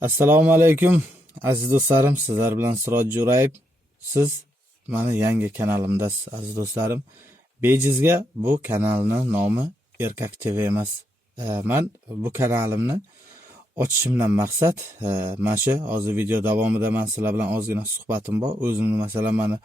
assalomu alaykum aziz do'stlarim. Sizlar bilan siroj jo'rayev. Siz mani yangi kanalimdasiz aziz do'stlarim. Bejizga bu kanalni nomi erkak tv emas. E, man bu kanalimni ochishimdan maqsad e, mana shu hozir video davomida man sizlar bilan ozgina suhbatim bor. O'zimni masalan mani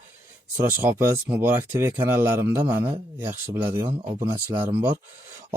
siroj hofiz muborak tv kanallarimda mani yaxshi biladigan obunachilarim bor.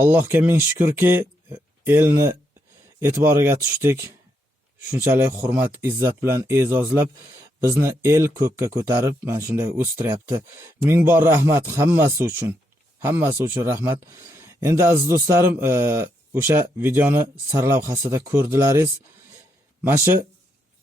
Allohga ming shukurki elni e'tiboriga tushdik shunchalik hurmat izzat bilan e'zozlab bizni el ko'kka ko'tarib mana shunday o'stiryapti. Ming bor rahmat hammasi uchun hammasi uchun rahmat. Endi aziz do'stlarim e, o'sha videoni sarlavhasida ko'rdilaringiz mana shu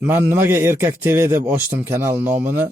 man nimaga erkak tv deb ochdim kanal nomini?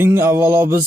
Eng avvalo biz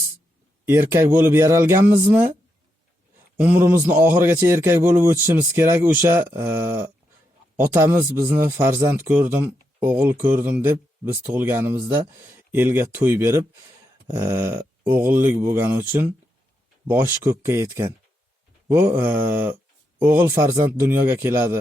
erkak bo'lib yaralganmizmi? Umrimizni oxirigacha erkak bo'lib o'tishimiz kerak o'sha e, otamiz bizni farzand ko'rdim o'g'il ko'rdim deb biz tug'ilganimizda elga to'y berib e, o'g'illik bo'lgani uchun boshi ko'kka yetgan. Bu e, o'g'il farzand dunyoga keladi.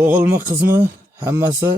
O'g'ilmi qizmi hammasi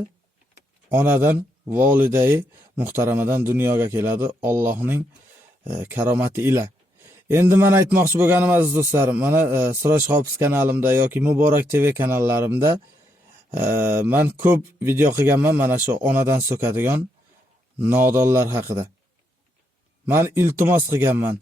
onadan volidai muhtaramadan dunyoga keladi Allohning e, karomati ila. Endi man aytmoqchi bo'lganim aziz do'stlarim mana e, siroj hofiz kanalimda yoki muborak tv kanallarimda e, man ko'p video qilganman mana shu onadan so'kadigan nodonlar haqida. Man iltimos qilganman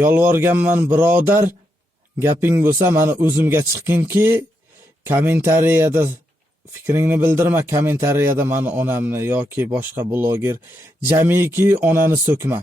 yolvorganman birodar. Gaping bo'lsa mani o'zimga chiqqinki kommentariyada fikringni bildirma kommentariyada mani onamni yoki boshqa bloger jamiki onani so'kma.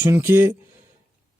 Chunki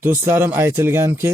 do'stlarim aytilganki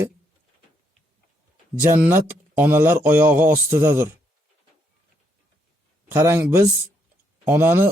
jannat onalar oyog'i ostidadir. Qarang biz onani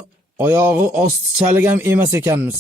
oyog'i ostichalik ham emas ekanmiz.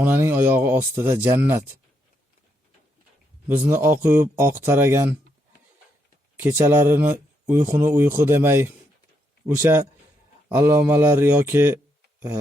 Onaning oyog'i ostida jannat. Bizni oq yuvib oq taragan kechalarini uyquni uyqu demay o'sha allomalar yoki e,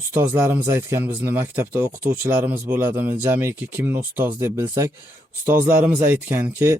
ustozlarimiz aytgan bizni maktabda o'qituvchilarimiz bo'ladimi jamiki kimni ustoz deb bilsak ustozlarimiz aytganki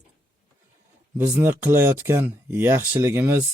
bizni qilayotgan yaxshiligimiz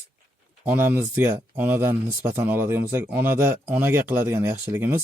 onamizga onadan nisbatan oladigan bo'lsak onada onaga qiladigan yaxshiligimiz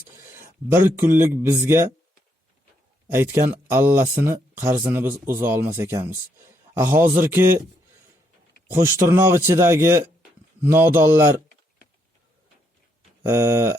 bir kunlik bizga aytgan allasini qarzini biz uza olmas ekanmiz. A hozirgi qo'shtirnoq ichidagi nodonlar e,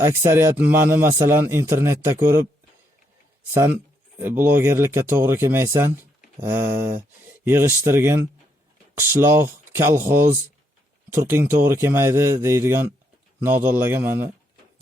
aksariyat mani masalan internetda ko'rib san blogerlikka to'g'ri kelmaysan e, yig'ishtirgin qishloq kolxoz turqing to'g'ri kelmaydi deydigan nodonlarga mani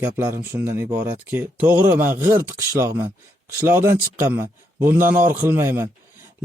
gaplarim shundan iboratki to'g'ri man g'irt qishloqman. Qishloqdan chiqqanman. Bundan or qilmayman.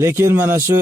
Lekin mana shu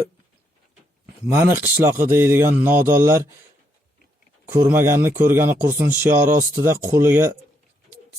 mani qishloqi deydigan nodonlar ko'rmaganni ko'rgani qursin shiori ostida qo'liga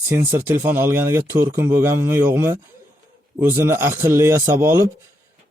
sensor telefon olganiga to'rt kun bo'lganmi yo'qmi o'zini aqlli yasab olib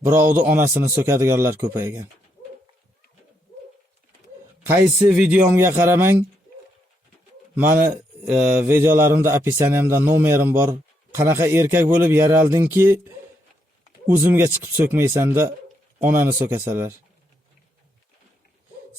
birovni onasini so'kadiganlar ko'paygan. Qaysi videomga qaramang mani e, videolarimda описаниямda nomerim bor. Qanaqa erkak bo'lib yaraldingki o'zimga chiqib so'kmaysanda onani so'kasalar.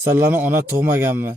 Sallani ona tug'maganmi?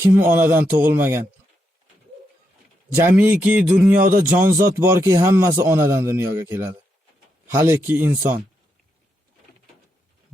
Kim onadan tug'ilmagan? Jamiki dunyoda jonzot borki hammasi onadan dunyoga keladi. Haliki inson.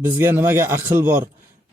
Bizga nimaga aql bor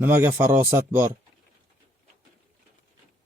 nimaga farosat bor?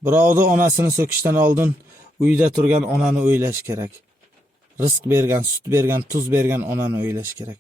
Birovni onasini so'kishdan oldin uyda turgan onani o'ylash kerak. Rizq bergan sut bergan tuz bergan onani o'ylash kerak.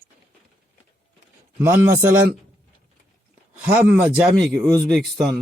Man masalan hamma jamiki o'zbekiston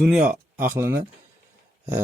dunyo ahlini e,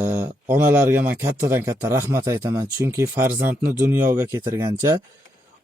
onalariga man kattadan katta rahmat aytaman. Chunki farzandni dunyoga keltirgancha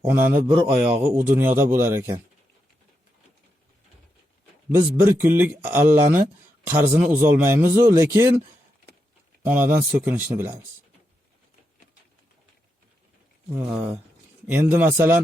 onani bir oyog'i u dunyoda bo'lar ekan. Biz bir kunlik allani qarzini uzolmaymizu lekin onadan so'kinishni bilamiz. Endi masalan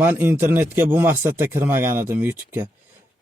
man internetga bu maqsadda kirmagan edim youtubega.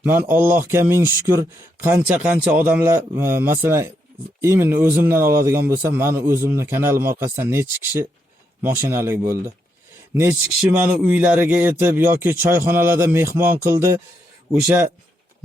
Man allohga ming shukur qancha qancha odamlar masalan именно o'zimdan oladigan bo'lsam mani o'zimni kanalim orqasidan necha kishi moshinalik bo'ldi. Necha kishi mani uylariga etib yoki choyxonalarda mehmon qildi o'sha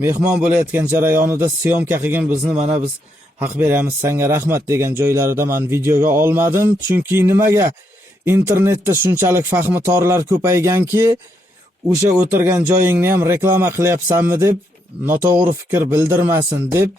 mehmon bo'layotgan jarayonida syomka qilgin bizni mana biz haq beramiz sanga rahmat degan joylarida man videoga olmadim chunki nimaga internetda shunchalik fahmi torlar ko'payganki o'sha o'tirgan joyingni ham reklama qilyapsanmi deb noto'g'ri fikr bildirmasin deb.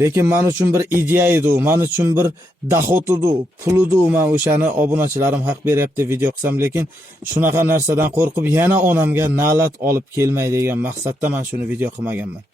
Lekin man uchun bir ideya edi u man uchun bir dohod edi pul edi man o'shani obunachilarim haq beryapti video qilsam. Lekin shunaqa narsadan qo'rqib yana onamga na'lat olib kelmay degan maqsadda man shuni video qilmaganman.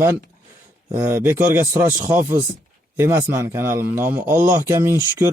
Man bekorga siroj hofiz emas mani kanalim. Nomi allohga ming shukur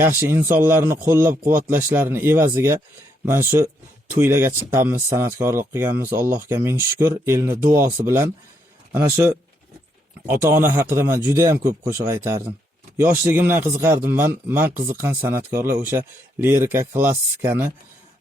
yaxshi insonlarni qo'llab quvvatlashlarini evaziga mana shu to'ylarga chiqqanmiz san'atkorlik qilganmiz. Allohga ming shukur elni duosi bilan mana shu ota ona haqida man juda ham ko'p qo'shiq aytardim. Yoshligimdan qiziqardim. Man man qiziqqan san'atkorlar o'sha lirika klassikani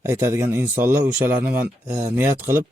aytadigan insonlar o'shalarni man e, niyat qilib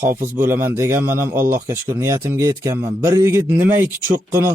hofiz bo'laman deganman ham allohga shukur niyatimga yetganman. Bir yigit nimaiki cho'qqini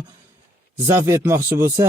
zaf etmoqchi bo'lsa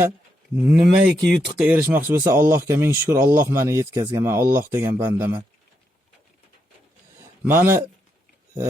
nimaiki yutuqqa erishmoqchi bo'lsa allohga ming shukur olloh mani yetkazgan man olloh degan bandaman. Mani e,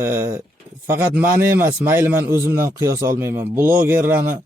faqat mani emas mayli man o'zimdan qiyos olmayman. Blogerlarni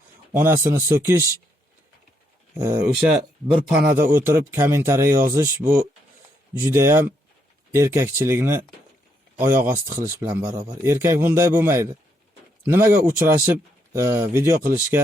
onasini so'kish e, o'sha bir panada o'tirib kommentariy yozish bu judayam erkakchilikni oyoq osti qilish bilan barobar. Erkak bunday bo'lmaydi. Nimaga uchrashib e, video qilishga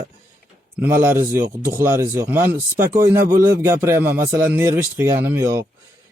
nimalaringiz yo'q duxlaringiz yo'q? Man спокойно bo'lib gapiryapman masalan nervishт qilganim yo'q.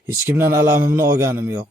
Hech kimdan alamimni olganim yo'q.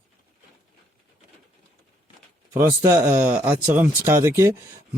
Просто e, achchig'im chiqadiki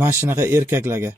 mana shunaqa erkaklarga.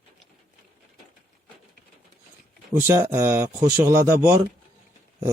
O'sha e, qo'shiqlarda bor e,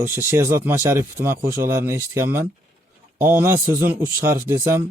o'sha sherzod masharipovni man qo'shiqlarini eshitganman. Ona so'zin uch harf desam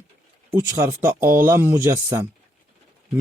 uch harfda olam mujassam.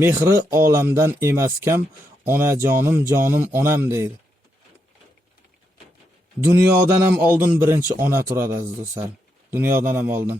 Mehri olamdan emas kam onajonim jonim onam deydi. Dunyodan ham oldin birinchi ona turadi aziz do'stlar. Dunyodan ham oldin.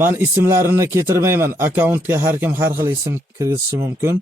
Man ismlarini keltirmayman. Akkauntga har kim har xil ism kirgizishi mumkin.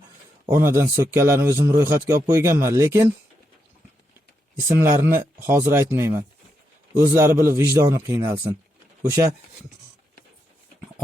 Onadan so'kkanlarni o'zim ro'yxatga olib qo'yganman lekin ismlarini hozir aytmayman. O'zlari bilib vijdoni qiynalsin. O'sha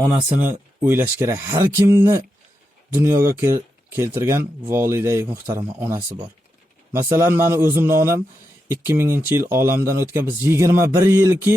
onasini o'ylash kerak. Har kimni dunyoga keltirgan volidai muhtarama onasi bor. Masalan mani o'zimni onam ikki minginchi yil olamdan o'tgan biz yigirma bir yilki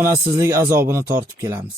onasizlik azobini tortib kelamiz.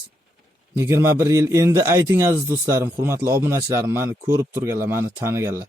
Yigirma bir yil endi ayting aziz do'stlarim hurmatli obunachilarim mani ko'rib turganlar mani taniganlar.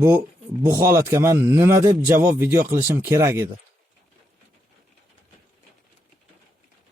Bu bu holatga man nima deb javob video qilishim kerak edi?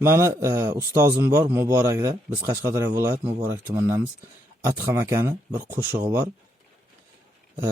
Mani e, ustozim bor muborakda. Biz qashqadaryo viloyat muborak tumanidamiz. Adham akani bir qo'shig'i bor. E,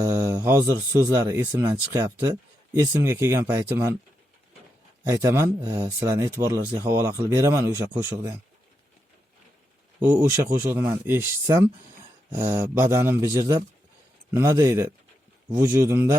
hozir so'zlari esimdan chiqyapti. Esimga kelgan payti man aytaman e, sizlarni e'tiborlaringizga havola qilib beraman o'sha qo'shiqni ham u o'sha qo'shiqni man eshitsam badanim bijirlab nima deydi? Vujudimda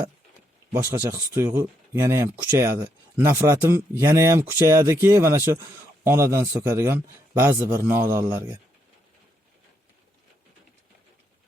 boshqacha his tuyg'u yana ham kuchayadi. Nafratim yana ham kuchayadiki mana shu onadan so'kadigan ba'zi bir nodonlarga.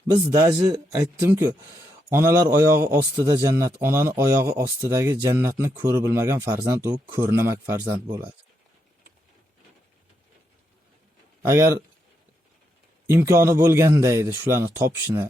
Biz daji aytdimku onalar oyog'i ostida jannat onani oyog'i ostidagi jannatni ko'rib bilmagan farzand u ko'rnamak farzand bo'ladi. Agar imkoni bo'lganda edi shularni topishni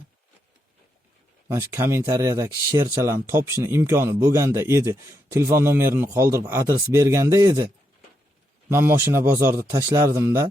mana shu kommentariyadagi sherchalarni topishni imkoni bo'lganda edi telefon nomerini qoldirib adres berganda edi man moshina bozorida tashlardimda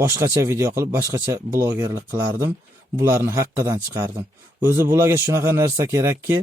boshqacha video qilib boshqacha blogerlik qilardim. Bularni haqqidan chiqardim. O'zi bularga shunaqa narsa kerakki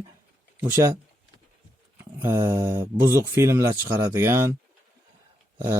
o'sha e, buzuq filmlar chiqaradigan e,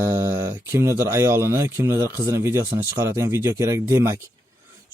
kimnidir ayolini kimnidir qizini videosini chiqaradigan video kerak demak.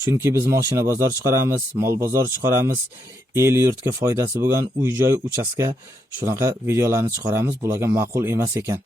Chunki biz moshina bozor chiqaramiz mol bozor chiqaramiz el yurtga foydasi bo'lgan uy joy uchastka shunaqa videolarni chiqaramiz bularga ma'qul emas ekan.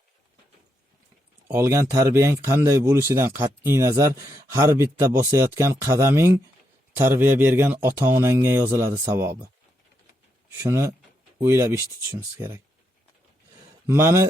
Olgan tarbiyang qanday bo'lishidan qat'iy nazar har bitta bosayotgan qadaming tarbiya bergan ota onangga yoziladi savobi. Shuni o'ylab ish tutishimiz kerak. Mani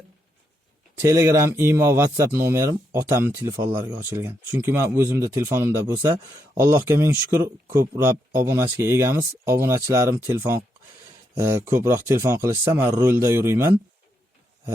telegram imo whatsapp nomerim otamni telefonlariga ochilgan. Chunki man o'zimda telefonimda bo'lsa allohga ming shukur ko'plab obunachiga egamiz. Obunachilarim telefon e, ko'proq telefon qilishsa man rulda yuriyman. E,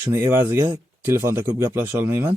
shuni evaziga telefonda ko'p gaplasha olmayman.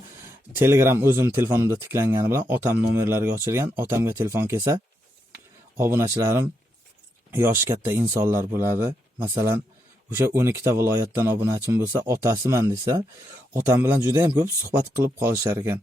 Telegram o'zim telefonimda tiklangani bilan otam nomerlariga ochilgan. Otamga telefon kelsa obunachilarim yoshi katta insonlar bo'ladi. Masalan o'sha o'n ikkita viloyatdan obunachim bo'lsa otasiman desa otam bilan judayam ko'p suhbat qilib qolishar ekan.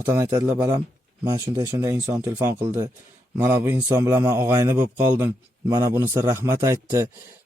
Otam aytadilar balam mana shunday shunday inson telefon qildi. Mana bu inson bilan man og'ayni bo'lib qoldim. Mana bunisi rahmat aytdi.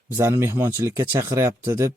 Bizani mehmonchilikka chaqiryapti deb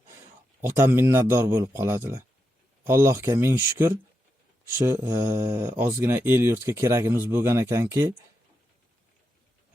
otam minnatdor bo'lib qoladilar. Allohga ming shukur shu e, ozgina el yurtga keragimiz bo'lgan ekanki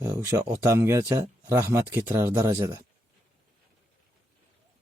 e, o'sha otamgacha rahmat keltirar darajada.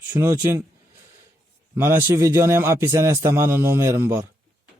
Shuning uchun mana shu videoni ham описаниясida mani nomerim bor.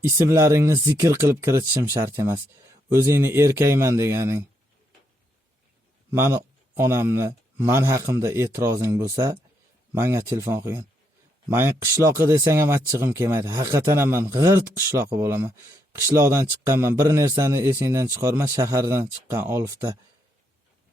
Ismlaringni zikr qilib kiritishim shart emas. O'zingni erkakman deganing mani onamni man haqimda e'tirozing bo'lsa manga telefon qilgin manga qishloqi desang ham achchig'im kelmaydi. Haqiqatan ham man g'irt qishloqi bo'laman. Qishloqdan chiqqanman. Bir narsani esingdan chiqarma shahardan chiqqan olifta.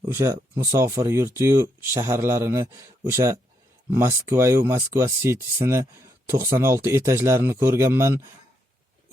O'sha musofir yurtiyu shaharlarini o'sha moskvayu moskva sitisini to'qson olti etajlarini ko'rganman.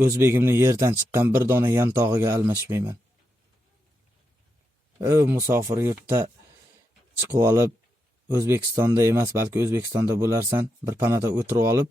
O'zbegimni yerdan chiqqan bir dona yantog'iga almashmayman. U musofir yurtda chiqib olib o'zbekistonda emas balki o'zbekistonda bo'larsan. Bir panada o'tirib olib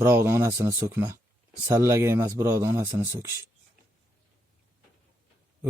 birovni onasini so'kma. Sallaga emas birovni onasini so'kish.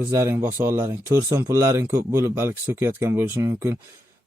O'zlaring bosonlaring to'rt so'm pullaring ko'p bo'lib balki so'kayotgan bo'lishing mumkin.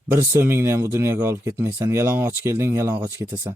Bir so'mingni ham bu dunyoga olib ketmaysan. Yalang'och kelding yalang'och ketasan.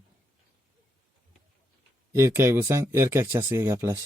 Erkak bo'lsang erkakchasiga gaplash.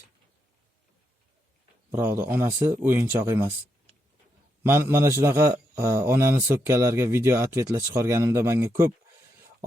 Birovni onasi o'yinchoq emas. Man mana shunaqa e, onani so'kkanlarga video ответlar chiqarganimda menga ko'p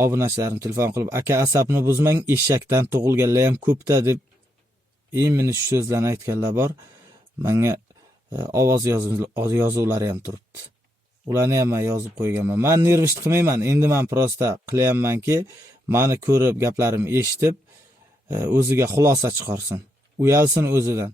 obunachilarim telefon qilib aka asabni buzmang eshakdan tug'ilganlar ham ko'pda deb именно shu so'zlarni aytganlar bor. Menga e, ovoz yozuvlari ham turibdi. Ularni ham man yozib qo'yganman. Man nervishni qilmayman. Endi man просто qilyapmanki mani ko'rib gaplarimni eshitib e, o'ziga xulosa chiqarsin. Uyalsin o'zidan.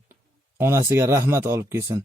Onasiga rahmat olib kelsin.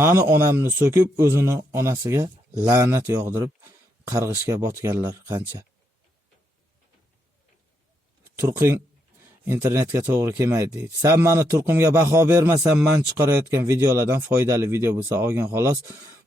Mani onamni so'kib o'zini onasiga la'nat yog'dirib qarg'ishga botganlar qancha? Turqing internetga to'g'ri kelmaydi deydi. San mani turqimga baho bermasan man chiqarayotgan videolardan foydali video bo'lsa olgin xolos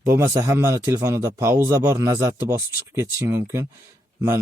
bo'lmasa hammani telefonida pauza bor nazarni bosib chiqib ketishing mumkin. Man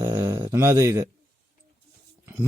e, nima deydi?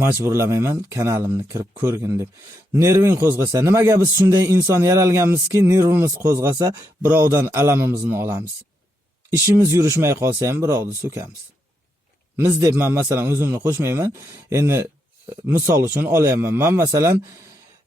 Majburlamayman kanalimni kirib ko'rgin deb. Nerving qo'zg'asa nimaga biz shunday inson yaralganmizki nervimiz qo'zg'asa birovdan alamimizni olamiz. Ishimiz yurishmay qolsa ham birovni so'kamiz. Biz deb man masalan o'zimni qo'shmayman endi misol uchun olyapman man masalan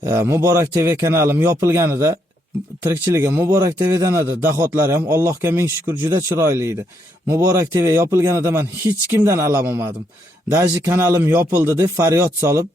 e, muborak tv kanalim yopilganida tirikchiligi muborak tvdan edi. Dahodlar ham allohga ming shukur juda chiroyli edi. Muborak tv yopilganida man hech kimdan alam olmadim. Даже kanalim yopildi deb faryod solib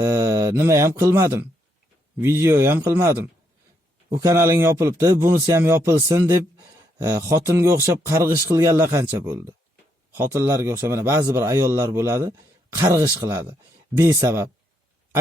e, nima ham qilmadim. Video ham qilmadim. U kanaling yopilibdi bunisi ham yopilsin deb e, o'xshab qarg'ish qilganlar qancha bo'ldi? Xotinlarga o'xshab mana ba'zi bir ayollar bo'ladi qarg'ish qiladi. Besabab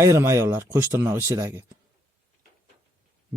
ayrim ayollar qo'shtirnoq ichidagi.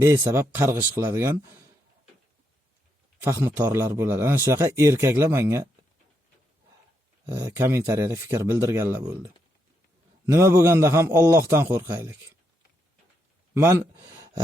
Besabab qarg'ish qiladigan fahmitorlar bo'ladi. Ana shunaqa erkaklar menga e, kommentariyada fikr bildirganlar bo'ldi. Nima bo'lganda ham ollohdan qo'rqaylik. Man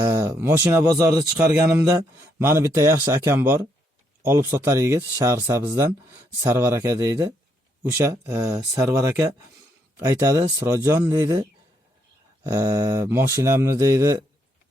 e, moshina bozorida chiqarganimda mani bitta yaxshi akam bor olib sotar yigit shahar sabzdan sarvar aka deydi. O'sha e, sarvar aka aytadi sirojjon deydi e, moshinamni deydi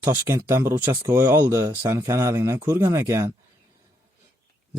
toshkentdan bir uchastkovoy oldi. Sani kanalingdan ko'rgan ekan.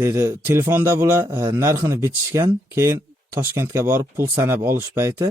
Deydi telefonda bular e, narxini bitishgan keyin toshkentga borib pul sanab olish payti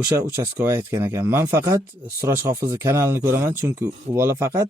o'sha uchastkovoy aytgan ekan. Man faqat suroj hofizni kanalini ko'raman chunki u bola faqat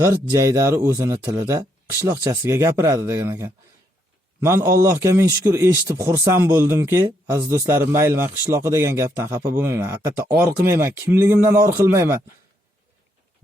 g'irt jaydari o'zini tilida qishloqchasiga gapiradi degan ekan. Man allohga ming shukur eshitib xursand bo'ldimki aziz do'stlarim mayli man qishloqi degan gapdan xafa bo'lmayman. Haqiqatdan or qilmayman kimligimdan or qilmayman.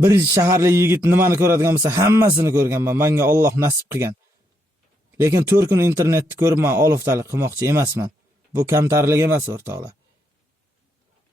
Bir shaharlik yigit nimani ko'radigan bo'lsa hammasini ko'rganman. Manga Alloh nasib qilgan. Lekin to'rt kun internetni ko'rib man oliftalik qilmoqchi emasman. Bu kamtarlik emas o'rtoqlar.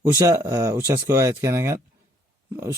O'sha e, uchastkovoy aytgan ekan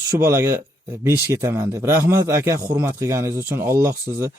shu bolaga e, besh ketaman deb. Rahmat aka hurmat qilganingiz uchun Alloh sizni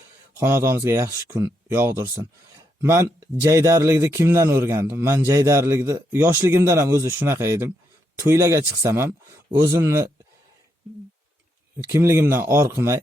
xonadoningizga yaxshi kun yog'dirsin. Man jaydarlikni kimdan o'rgandim? Man jaydarlikni yoshligimdan ham o'zi shunaqa edim. To'ylarga chiqsam ham o'zimni kimligimdan or qilmay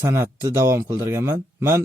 san'atni davom qildirganman. Man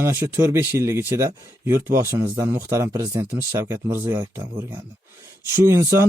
ana shu to'rt besh yillik ichida yurtboshimizdan muhtaram prezidentimiz shavkat mirziyoyevdan o'rgandim. Shu inson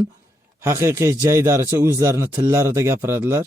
haqiqiy jaydaricha o'zlarini tillarida gapiradilar.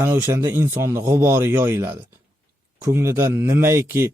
Ana o'shanda insonni g'ubori yoyiladi. Ko'nglidan nimaiki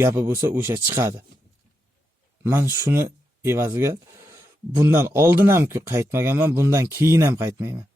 gapi bo'lsa o'sha chiqadi. Man shuni evaziga bundan oldin ham qaytmaganman bundan keyin ham qaytmayman.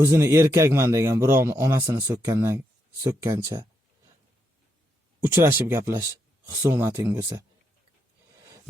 O'zini erkakman degan birovni onasini so'kkandan so'kkancha uchrashib gaplash husumating bo'lsa.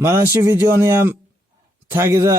Mana shu videoni ham tagida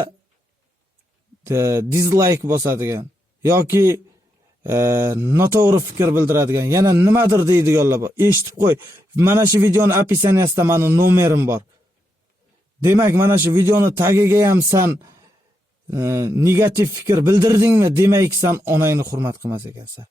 e, dizlayk bosadigan yoki e, noto'g'ri fikr bildiradigan yana nimadir deydiganlar bor. Eshitib qo'y. Mana shu videoni opisaniyasida mani nomerim bor. Demak mana shu videoni tagiga ham san Э, negativ fikr bildirdingmi? Demak san onangni hurmat qilmas ekansan.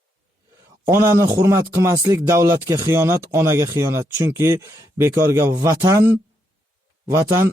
Onani hurmat qilmaslik davlatga xiyonat onaga xiyonat. Chunki bekorga vatan vatan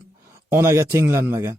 onaga tenglanmagan.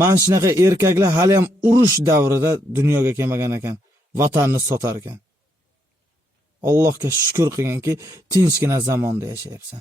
Mana shunaqa erkaklar hali ham urush davrida dunyoga kelmagan ekan vatanni sotar ekan allohga shukur qilganki tinchgina zamonda yashayapsan.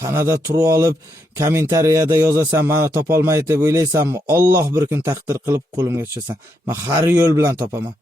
Panada turib olib kommentariyada yozasan mani topolmaydi deb o'ylaysanmi? Olloh bir kun taqdir qilib qo'limga tushasan man har yo'l bilan topaman.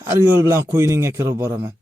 Har yo'l bilan qo'yningga kirib boraman.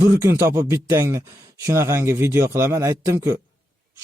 Bir kun topib bittangni shunaqangi video qilaman. Aytdimku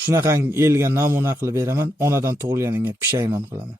shunaqangi elga namuna qilib beraman onadan tug'ilganingga pushaymon qilaman.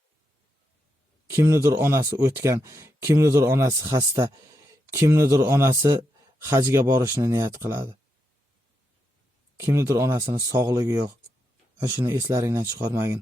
Kimnidir onasi o'tgan kimnidir onasi xasta kimnidir onasi hajga borishni niyat qiladi. Kimnidir onasini sog'ligi yo'q. Ana shuni eslaringdan chiqarmagin.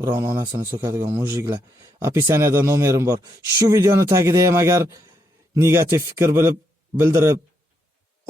Birovni onasini so'kadigan mujiklar. Описаниеda nomerim bor. Shu videoni tagida ham agar negativ fikr bilib bildirib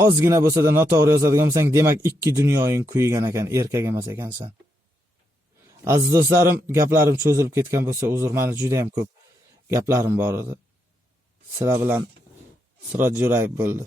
ozgina bo'lsada noto'g'ri yozadigan bo'lsang demak ikki dunyoying kuygan ekan erkak emas ekansan. Aziz do'stlarim gaplarim cho'zilib ketgan bo'lsa uzr mani juda yam ko'p gaplarim bor edi. Sizlar bilan siroj jo'rayev bo'ldi.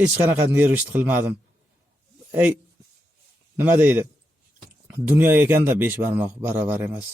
Hech qanaqa nervisht qilmadim. Ey nima deydi? Dunyo ekanda besh barmoq barobar emas.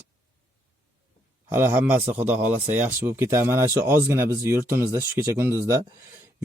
Hali hammasi xudo xohlasa yaxshi bo'lib ketadi. Mana shu ozgina bizni yurtimizda shu kecha kunduzda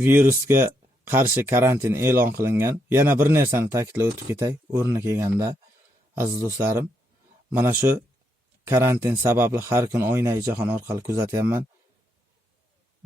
virusga qarshi karantin e'lon qilingan. Yana bir narsani ta'kidlab o'tib ketay o'rni kelganda aziz do'stlarim. Mana shu karantin sababli har kun oynai jahon orqali kuzatyapman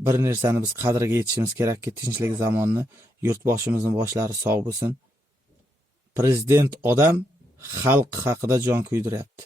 bir narsani biz qadriga yetishimiz kerakki tinchlik zamonni yurtboshimizni boshlari sog' bo'lsin. Prezident odam xalq haqida jon kuydiryapti.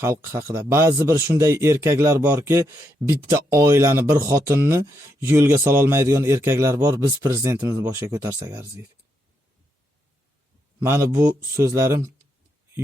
Xalq haqida. Ba'zi bir shunday erkaklar borki bitta oilani bir xotinni yo'lga sololmaydigan erkaklar bor biz prezidentimizni boshiga ko'tarsak arziydi. Mani bu so'zlarim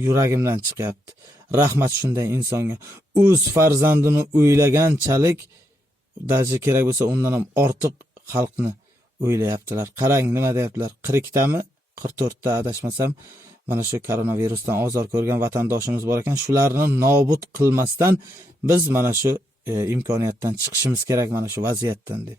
yuragimdan chiqyapti. Rahmat shunday insonga. O'z farzandini o'ylaganchalik даже kerak bo'lsa undan ham ortiq xalqni o'ylayaptilar. Qarang nima deyaptilar? Qirq qirq to'rtta adashmasam mana shu koronavirusdan ozor ko'rgan vatandoshimiz bor ekan. Shularni nobud qilmasdan biz mana shu e, imkoniyatdan chiqishimiz kerak mana shu vaziyatdan deb.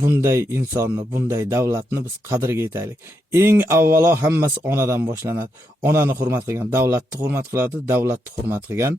Bunday insonni bunday davlatni biz qadriga yetaylik. Eng avvalo hammasi onadan boshlanadi. Onani hurmat qilgan davlatni hurmat qiladi davlatni hurmat qilgan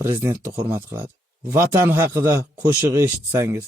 prezidentni hurmat qiladi. Vatan haqida qo'shiq eshitsangiz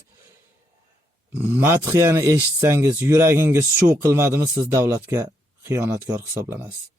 madhiyani eshitsangiz yuragingiz shuv qilmadimi siz davlatga xiyonatkor hisoblanasiz.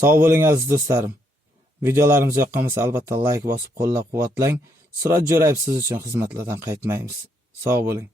Sog' bo'ling aziz do'stlarim. Videolarimiz yoqqan bo'lsa albatta layk bosib qo'llab quvvatlang siroj jo'rayev siz uchun xizmatlardan qaytmaymiz. Sog' bo'ling.